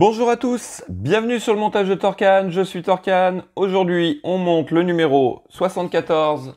Bonjour à tous, bienvenue sur le montage de Torcan, je suis Torcan. Aujourd'hui, on monte le numéro 74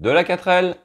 de la 4L.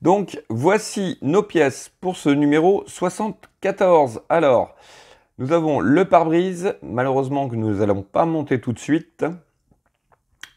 Donc, voici nos pièces pour ce numéro 74. Alors, nous avons le pare-brise, malheureusement que nous n'allons pas monter tout de suite.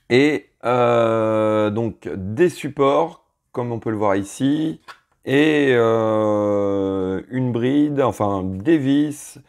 Et euh, donc, des supports, comme on peut le voir ici, et euh, une bride, enfin des vis,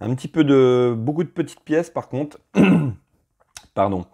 un petit peu de beaucoup de petites pièces par contre. Pardon.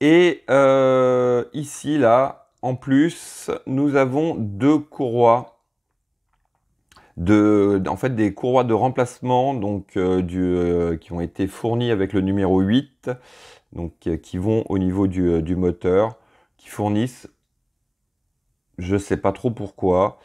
Et euh, ici là, en plus, nous avons deux courroies de, en fait, des courroies de remplacement donc euh, du, qui ont été fournies avec le numéro 8, donc qui vont au niveau du, moteur, qui fournissent je sais pas trop pourquoi.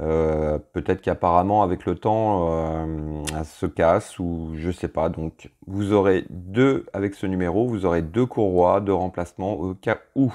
Euh, peut-être qu'apparemment avec le temps, euh, elle se casse ou je sais pas. Donc vous aurez deux avec ce numéro, vous aurez deux courroies de remplacement au cas où.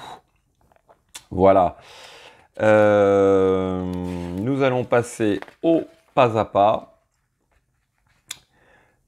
Voilà. Euh, nous allons passer au pas à pas.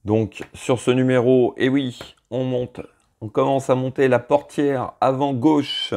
Donc sur ce numéro, et eh oui, on monte, on commence à monter la portière avant gauche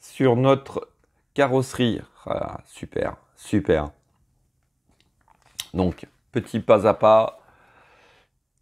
sur notre carrosserie. Ah, super, super. Donc, petit pas à pas,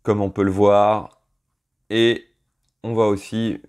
comme on peut le voir. Et on va aussi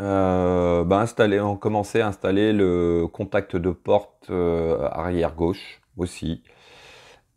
euh, bah, installer, on commencer à installer le contact de porte euh, arrière gauche aussi.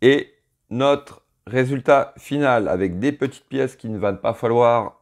Et notre résultat final avec des petites pièces qu'il ne va pas falloir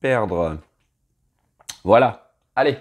perdre. Voilà, allez,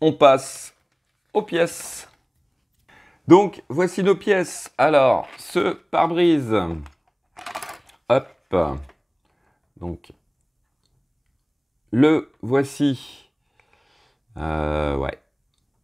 on passe aux pièces. Donc, voici nos pièces. Alors, ce pare-brise. Hop. Donc, le voici. Euh, ouais,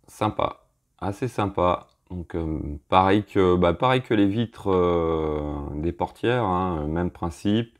sympa. Assez sympa. Donc, euh, pareil, que, bah, pareil que les vitres euh, des portières, hein, même principe.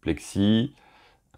plexi.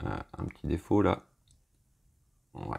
un petit défaut là. Ouais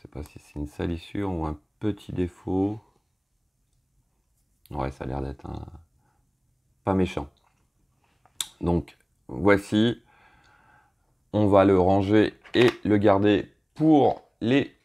sais pas si c'est une salissure ou un petit défaut. Ouais, ça a l'air d'être un... pas méchant. Donc voici, on va le ranger et le garder pour les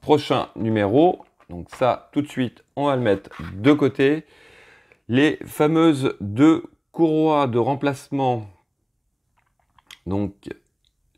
prochains numéros. Donc ça, tout de suite, on va le mettre de côté. Les fameuses deux courroies de remplacement. Donc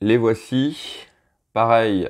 les voici. Pareil,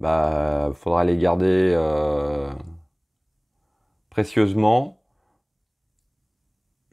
bah, faudra les garder euh, précieusement.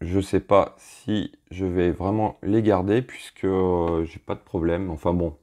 Je sais pas si je vais vraiment les garder puisque euh, j'ai pas de problème. Enfin bon,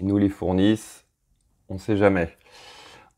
ils nous les fournissent, on sait jamais.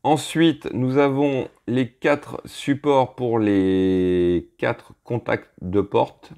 Ensuite, nous avons les quatre supports pour les quatre contacts de porte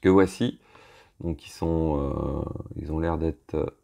que voici. Donc ils sont, euh, ils ont l'air d'être,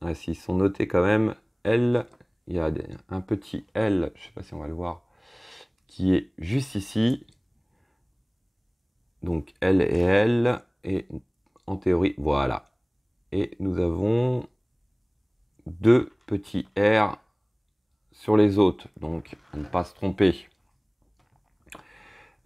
ah, ils sont notés quand même. L, il y a un petit L, je ne sais pas si on va le voir, qui est juste ici. Donc L et L, et en théorie, voilà. Et nous avons deux petits R sur les autres, donc ne pas se tromper.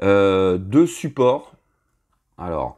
Euh, deux supports. Alors,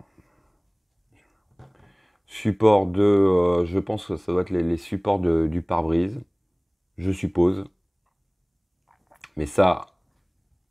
support de, euh, je pense que ça doit être les, supports du pare-brise, je suppose. Mais ça,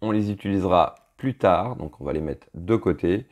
on les utilisera plus tard, donc on va les mettre de côté.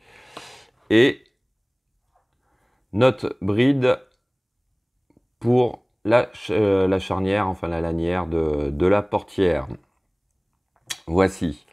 Et notre bride pour la, euh, la, charnière, enfin la lanière de, de la portière. Voici.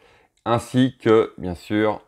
Ainsi que, bien sûr,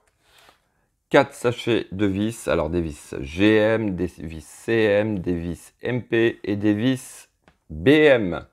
4 sachets de vis, alors des vis GM, des vis CM, des vis MP et des vis BM.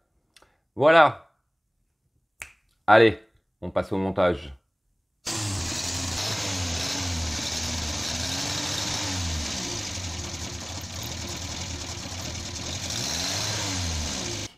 Voilà. Allez, on passe au montage.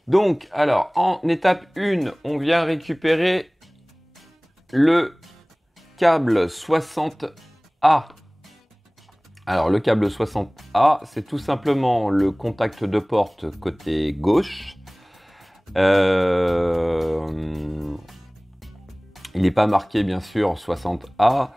Donc, alors, en étape 1, on vient récupérer le câble 60 alors le câble 60A, c'est tout simplement le contact de porte côté gauche. Euh, il n'est pas marqué bien sûr 60A.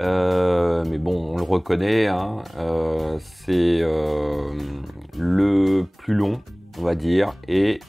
Euh, mais bon, on le reconnaît, hein, euh, c'est le plus long, on va dire, et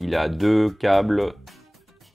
il a deux câbles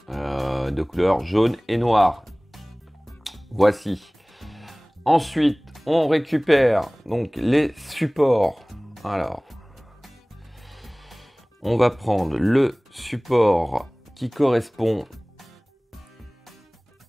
de couleur jaune et noir. Voici. Ensuite, on récupère donc les supports. Alors, on va prendre le support qui correspond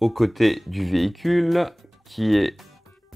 au côté du véhicule, qui est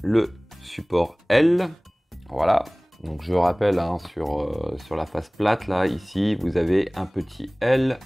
le support L. Voilà. Donc je rappelle hein, sur, euh, sur la face plate là, ici, vous avez un petit L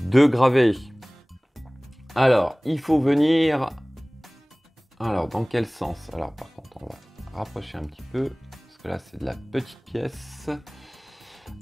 de gravé. Alors, il faut venir. Alors, dans quel sens? Alors, par contre, on va rapprocher un petit peu parce que là, c'est de la petite pièce.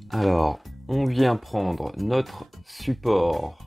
Alors, on vient prendre notre support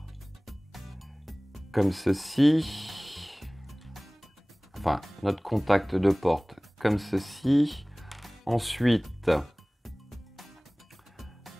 comme ceci. Enfin, notre contact de porte comme ceci. Ensuite,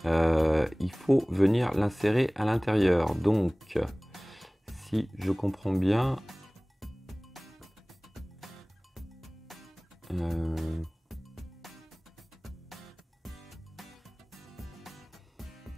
euh, il faut venir l'insérer à l'intérieur. Donc, si je comprends bien, euh,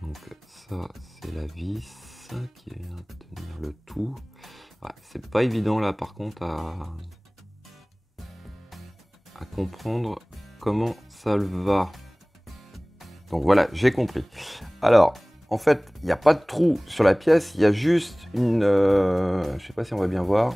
donc ça c'est la vis qui vient tenir le tout. c'est pas évident là par contre à, comprendre comment ça le va. Donc voilà, j'ai compris. Alors, en fait, il n'y a pas de trou sur la pièce, il y a juste une... Euh, je sais pas si on va bien voir.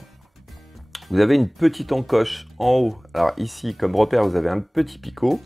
Vous avez une petite encoche en haut. Alors ici, comme repère, vous avez un petit picot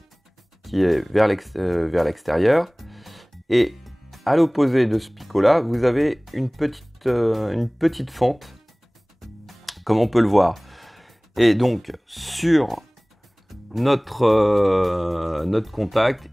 qui est vers euh, l'extérieur. Et à l'opposé de ce picot-là, vous avez une petite, euh, une petite fente, comme on peut le voir. Et donc, sur notre, euh, notre contact,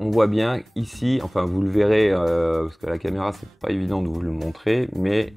on voit bien ici, enfin vous le verrez, parce que la caméra, c'est pas évident de vous le montrer, mais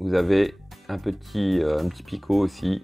vous avez un petit, un petit picot aussi.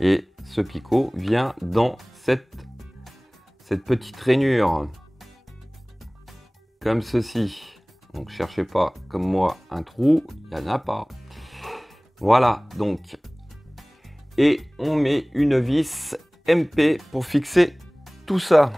Et ce picot vient dans cette, cette petite rainure comme ceci. Donc cherchez pas comme moi un trou, il n'y en a pas. Voilà, donc. Et on met une vis MP pour fixer tout ça.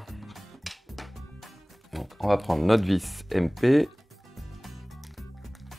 On va prendre notre vis MP.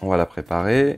On va la préparer.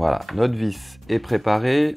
Voilà, notre vis est préparée.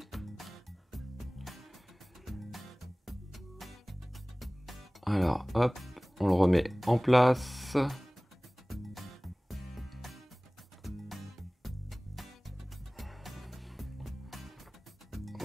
Alors, hop, on le remet en place.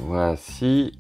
Voici.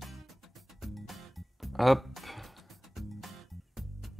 Hop.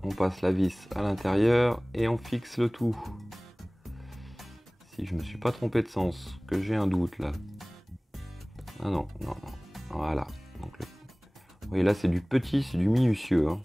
On passe la vis à l'intérieur et on fixe le tout. Je me suis pas trompé de sens, que j'ai un doute là. Ah non, non, non. Voilà. Donc, voyez là, c'est du petit, c'est du minutieux. Hein.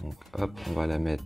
Donc hop, on va la mettre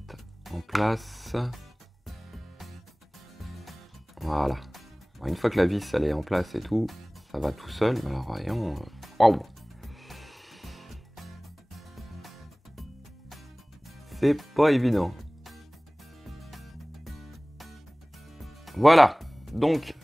en place. Voilà. Une fois que la vis elle est en place et tout, ça va tout seul. Alors voyons. Euh, waouh C'est pas évident. Voilà. Donc,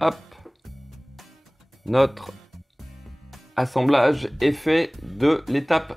hop. Notre assemblage est fait de l'étape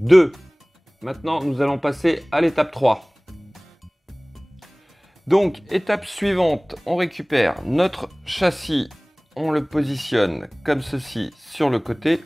2. Maintenant, nous allons passer à l'étape 3. Donc, étape suivante, on récupère notre châssis, on le positionne comme ceci sur le côté.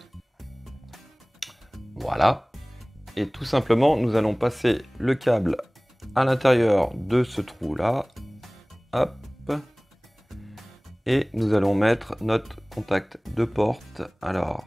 Voilà. Et tout simplement, nous allons passer le câble à l'intérieur de ce trou-là. Et nous allons mettre notre contact de porte. Alors,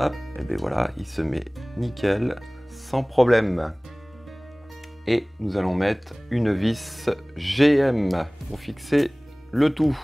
Hop, et bien voilà, il se met nickel, sans problème. Et nous allons mettre une vis GM pour fixer le tout.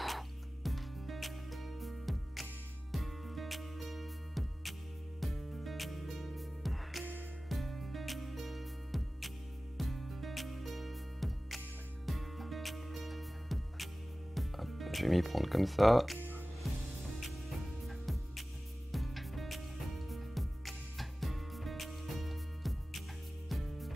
Prendre comme ça.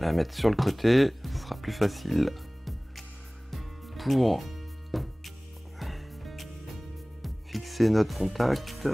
la mettre sur le côté, ce sera plus facile pour fixer notre contact.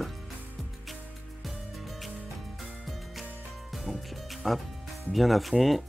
Donc, hop, bien à fond.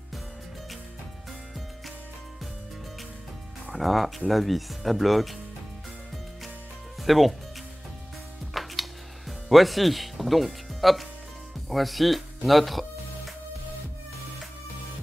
La vis à bloc. C'est bon. Voici donc, hop, voici notre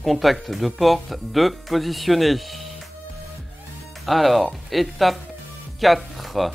contact de porte de positionner. Alors, étape 4.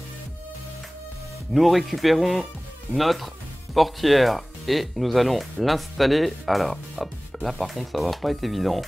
Nous récupérons notre portière et nous allons l'installer. Alors, hop, là par contre, ça va pas être évident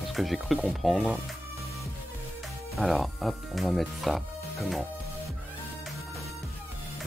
parce que j'ai cru comprendre. Alors, hop, on va mettre ça comment?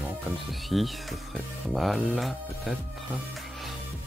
Non, comme ceci, ce serait pas mal, peut-être.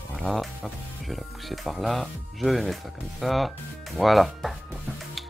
Voilà, hop, je vais la pousser par là. Je vais mettre ça comme ça. Voilà.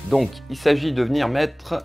Donc, il s'agit de venir mettre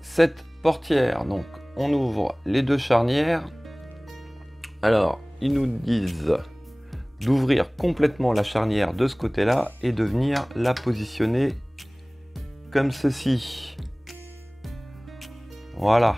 cette portière. Donc, on ouvre les deux charnières. Alors, ils nous disent d'ouvrir complètement la charnière de ce côté-là et de venir la positionner comme ceci. Voilà.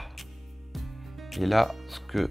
Et là, ce que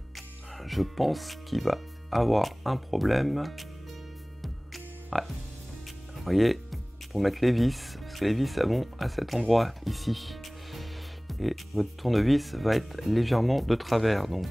je pense qu'il va avoir un problème. Vous voyez, pour mettre les vis, parce que les vis vont à cet endroit ici. Et votre tournevis va être légèrement de travers. Donc,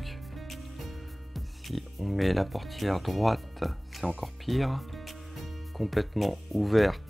si on met la portière droite, c'est encore pire. Complètement ouverte,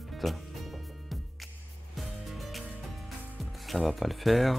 ça va pas le faire.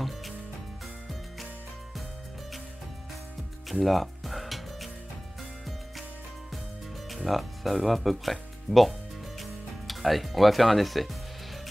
Là, là, ça va à peu près. Bon, allez, on va faire un essai.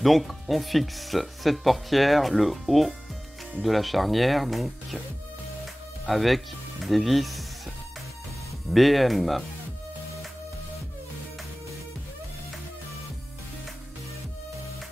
Donc, on fixe cette portière, le haut de la charnière, donc avec des vis BM.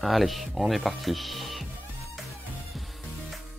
Allez, on est parti.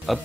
Hop.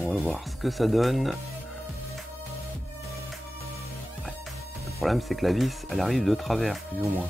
on va voir ce que ça donne. Le problème, c'est que la vis, elle arrive de travers, plus ou moins.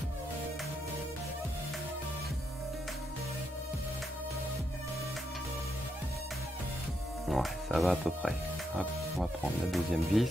Ouais, ça va à peu près. Hop, on va prendre la deuxième vis.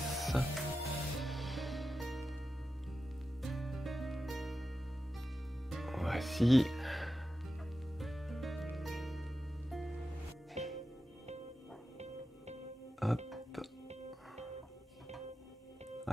Voici.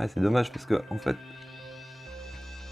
C'est dommage parce que en fait,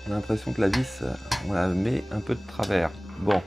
on a l'impression que la vis, on la met un peu de travers. Bon,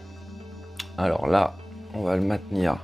alors là, on va le maintenir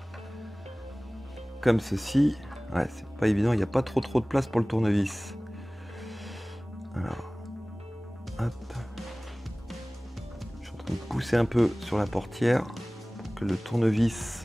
comme ceci. Ouais, c'est pas évident, il n'y a pas trop trop de place pour le tournevis. Alors, hop. Je suis en train de pousser un peu sur la portière pour que le tournevis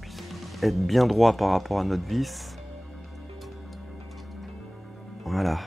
puisse être bien droit par rapport à notre vis. Voilà.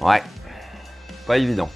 Ouais, pas évident.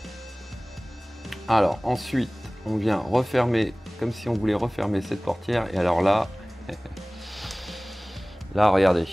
Alors ensuite, on vient refermer comme si on voulait refermer cette portière. Et alors là, là, regardez.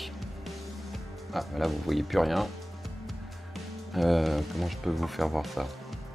Ah, là, vous voyez plus rien. Euh, comment je peux vous faire voir ça?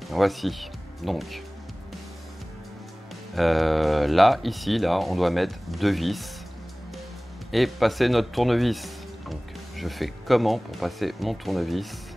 Voici. Donc, euh, là, ici, là, on doit mettre deux vis et passer notre tournevis. Donc, je fais comment pour passer mon tournevis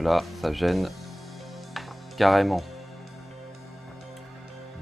là, ça gêne carrément.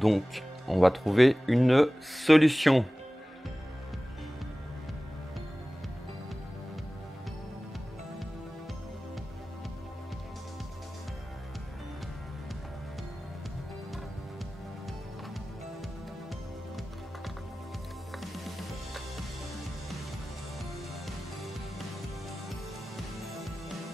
Donc, on va trouver une solution.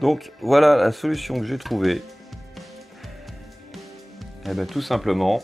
Donc voilà la solution que j'ai trouvée. Et eh bien tout simplement,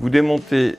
Vous démontez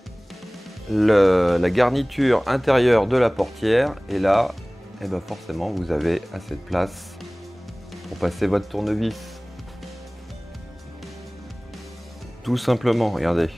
la garniture intérieure de la portière et là, eh ben forcément, vous avez assez de place pour passer votre tournevis. Tout simplement, regardez.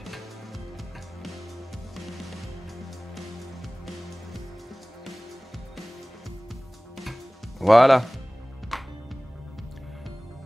Voilà.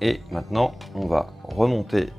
Et maintenant, on va remonter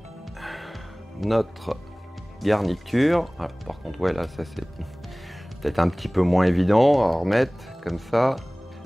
notre garniture. Par contre, ouais, là, ça c'est peut-être un petit peu moins évident à remettre comme ça.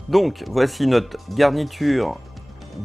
Donc, voici notre garniture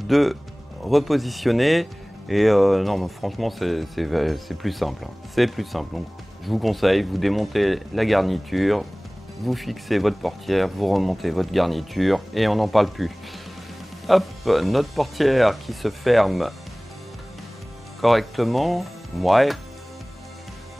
de repositionner. Et euh, non, mais franchement, c'est plus simple. Hein. C'est plus simple. Donc, je vous conseille, vous démontez la garniture, vous fixez votre portière, vous remontez votre garniture et on n'en parle plus. Hop, notre portière qui se ferme correctement. Ouais.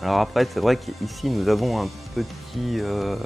Alors après, c'est vrai qu'ici nous avons un petit, euh,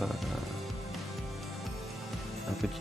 un petit,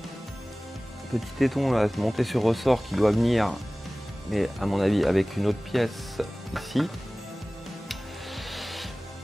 petit téton là, monté sur ressort qui doit venir, mais à mon avis avec une autre pièce ici.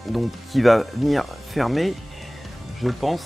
Donc qui va venir fermer je pense.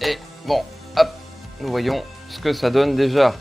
Et bon, nous voyons ce que ça donne déjà.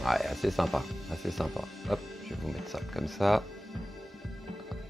Ouais, assez sympa, assez sympa. Hop, je vais vous mettre ça comme ça.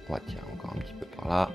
Ouais, tiens, encore un petit peu par là.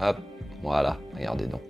Hop, voilà, regardez donc.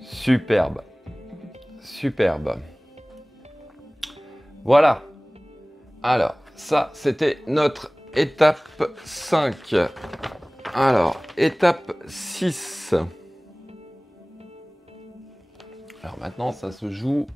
Superbe. Superbe. Voilà. Alors, ça, c'était notre étape 5. Alors, étape 6. Alors maintenant, ça se joue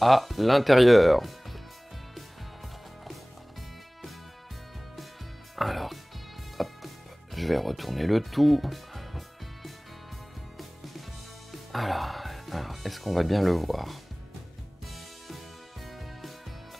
à l'intérieur. Alors, hop, je vais retourner le tout. Alors, est-ce qu'on va bien le voir?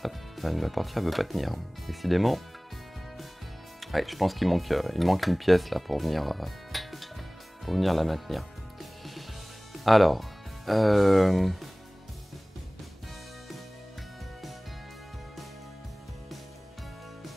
Hop, ma portière ne veut pas tenir, décidément je pense qu'il manque, euh, il manque une pièce là pour venir, euh, pour venir la maintenir. Alors, euh,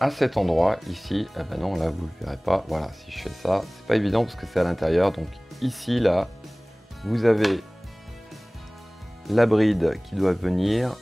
à cet endroit ici, eh ben non, là vous le verrez pas. Voilà, si je fais ça, c'est pas évident parce que c'est à l'intérieur. Donc ici, là, vous avez la bride qui doit venir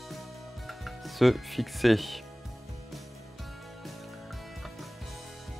se fixer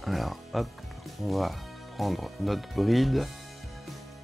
Alors, hop, on va prendre notre bride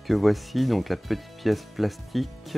que voici, donc la petite pièce plastique.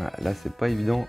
Euh, là, c'est pas évident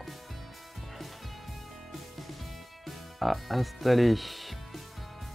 à installer.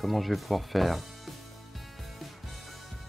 Comment je vais pouvoir faire?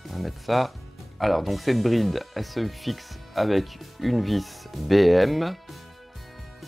On va mettre ça. Alors, donc cette bride, elle se fixe avec une vis BM.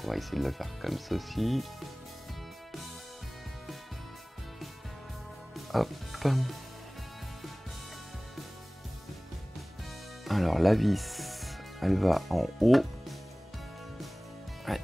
On va essayer de le faire comme ceci. Alors la vis, elle va en haut.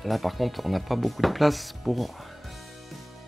là par contre, on n'a pas beaucoup de place pour,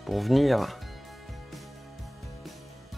pour venir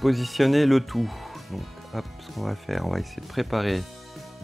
positionner le tout. Donc hop, ce qu'on va faire, on va essayer de préparer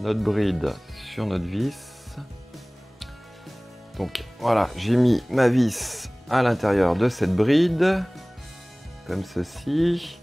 notre bride sur notre vis. Donc voilà, j'ai mis ma vis à l'intérieur de cette bride, comme ceci.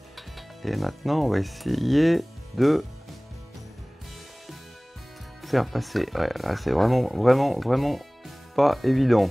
Et maintenant, on va essayer de faire passer. Là, c'est vraiment, vraiment, vraiment pas évident.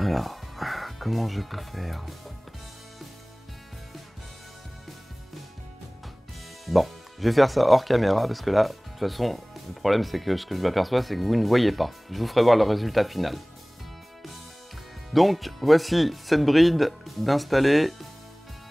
Alors, comment je peux faire? Bon, je vais faire ça hors caméra parce que là, de toute façon, le problème, c'est que ce que je m'aperçois, c'est que vous ne voyez pas. Je vous ferai voir le résultat final. Donc, voici cette bride d'installer.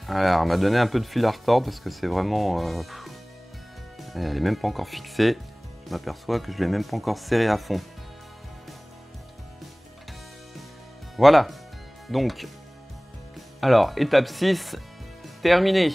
Alors, elle m'a donné un peu de fil à retordre parce que c'est vraiment... Euh, elle n'est même pas encore fixée. Je m'aperçois que je ne l'ai même pas encore serré à fond. Voilà. Donc, alors, étape 6, terminée.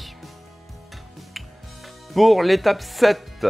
Pour l'étape 7,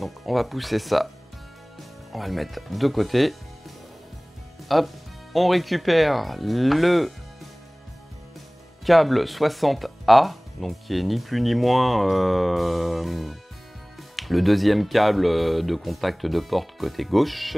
donc on va pousser ça. On va le mettre de côté. Hop, on récupère le câble 60A, donc qui est ni plus ni moins euh, le deuxième câble de contact de porte côté gauche.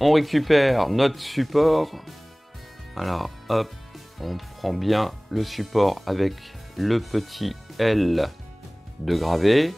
On récupère notre support. Alors hop, on prend bien le support avec le petit L de gravé.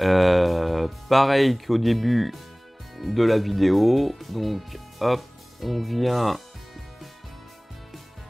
Euh, pareil qu'au début de la vidéo. Donc hop, on vient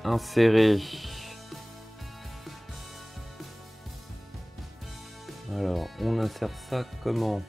insérer. Alors on insère ça comment?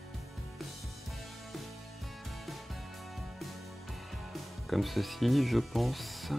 Comme ceci je pense.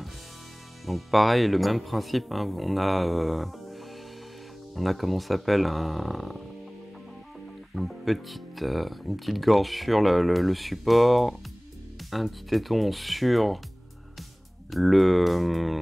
Donc pareil le même principe hein. on a euh, on a comment s'appelle un, une petite euh, une petite gorge sur le support un petit téton sur le,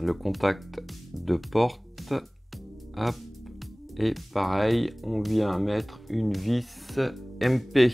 le contact de porte. Et pareil, on vient mettre une vis MP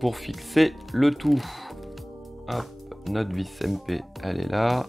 pour fixer le tout. notre vis MP, elle est là.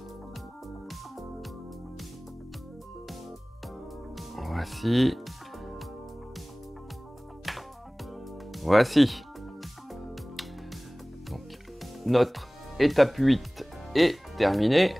Voici. Voici. Donc, notre étape 8 est terminée.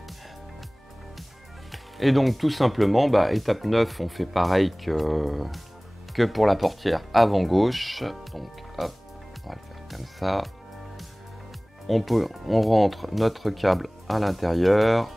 Et donc, tout simplement, bah, étape 9, on fait pareil que, pour la portière avant gauche. Donc, hop, on va le faire comme ça. On, peut, on rentre notre câble à l'intérieur.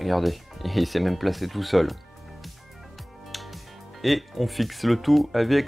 Regardez, il s'est même placé tout seul. Et on fixe le tout avec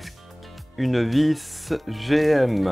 une vis GM.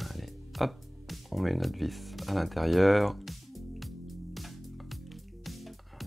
Allez, hop, on met notre vis à l'intérieur.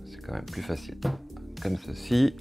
C'est quand même plus facile. Comme ceci.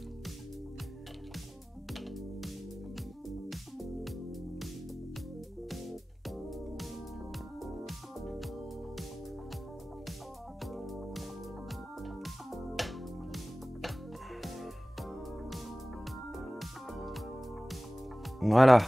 Voilà.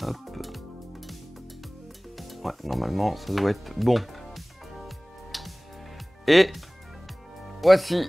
Hop. Ouais, normalement, ça doit être bon. Et voici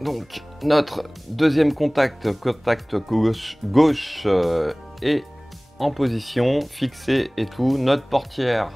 donc notre deuxième contact, contact gauche, gauche euh, est en position, fixé et tout. Notre portière.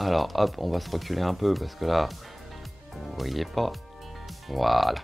Alors hop, on va se reculer un peu parce que là, vous voyez pas. Voilà.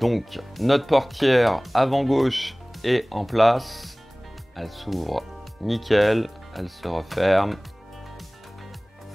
Donc notre portière avant gauche est en place. Elle s'ouvre nickel, elle se referme.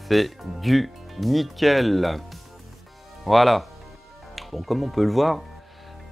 C'est du nickel. Voilà. Bon, comme on peut le voir,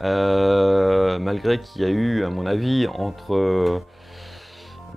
euh, malgré qu'il y a eu, à mon avis, entre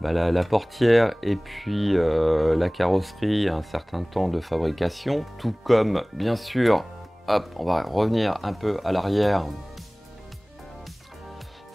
bah, la, portière et puis euh, la carrosserie un certain temps de fabrication, tout comme bien sûr Hop, on va revenir un peu à l'arrière.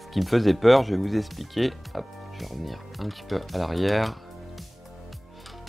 Ce qui me faisait peur, je vais vous expliquer. Hop, je vais revenir un petit peu à l'arrière.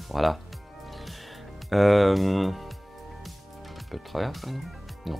Voilà. Euh, un peu de travers, ça, non? Non.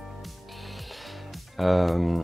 Euh,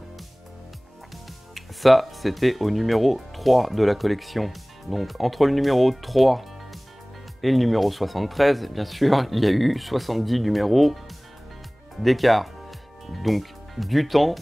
ça, c'était au numéro 3 de la collection. Donc, entre le numéro 3 et le numéro 73, bien sûr, il y a eu 70 numéros d'écart. Donc du temps.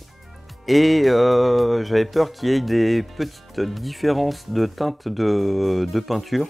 Et euh, j'avais peur qu'il y ait des petites différences de teinte de, peinture.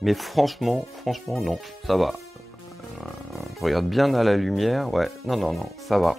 Mais franchement, franchement, non, ça va. Euh, je regarde bien à la lumière. Ouais, non, non, non, ça va.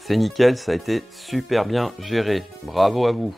C'est nickel, ça a été super bien géré. Bravo à vous.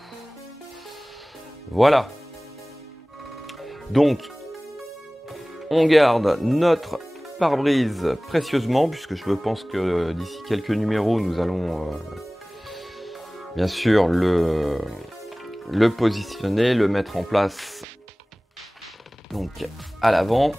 Voilà. Donc, on garde notre pare-brise précieusement, puisque je pense que euh, d'ici quelques numéros, nous allons euh, bien sûr le, le positionner, le mettre en place donc à l'avant.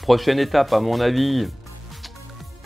Prochaine étape, à mon avis,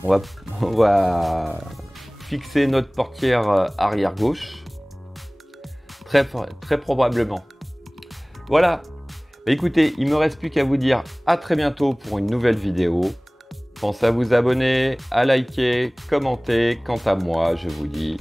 on va, on va fixer notre portière euh, arrière gauche. Très, très probablement. Voilà, écoutez, il me reste plus qu'à vous dire à très bientôt pour une nouvelle vidéo. Pensez à vous abonner, à liker, commenter. Quant à moi, je vous dis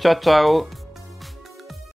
ciao ciao